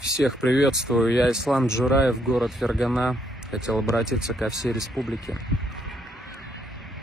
Всех приветствую, я Ислам Джураев, город Фергана. Хотел обратиться ко всей республике.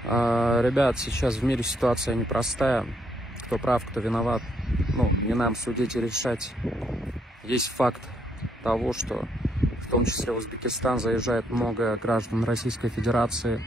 А, ребят, сейчас в мире ситуация непростая. Кто прав, кто виноват, ну, не нам судить и решать. Есть факт того, что в том числе в Узбекистан заезжает много граждан Российской Федерации,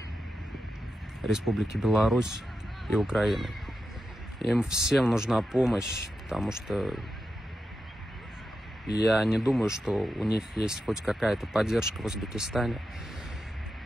Республики Беларусь и Украины. Им всем нужна помощь, потому что я не думаю, что у них есть хоть какая-то поддержка в Узбекистане.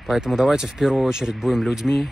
Поэтому давайте в первую очередь будем людьми,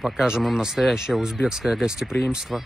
покажем им настоящее узбекское гостеприимство,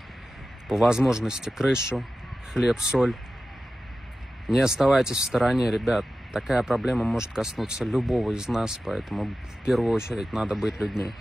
по возможности крышу, хлеб, соль. Не оставайтесь в стороне, ребят. Такая проблема может коснуться любого из нас, поэтому в первую очередь надо быть людьми.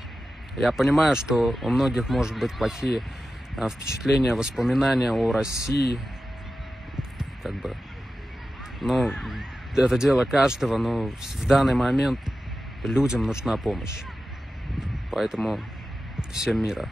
Я понимаю, что у многих может быть плохие а, впечатления, воспоминания о России, как бы, ну, это дело каждого, но в данный момент людям нужна помощь. Поэтому всем мира.